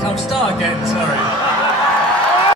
Sounds star again, sorry.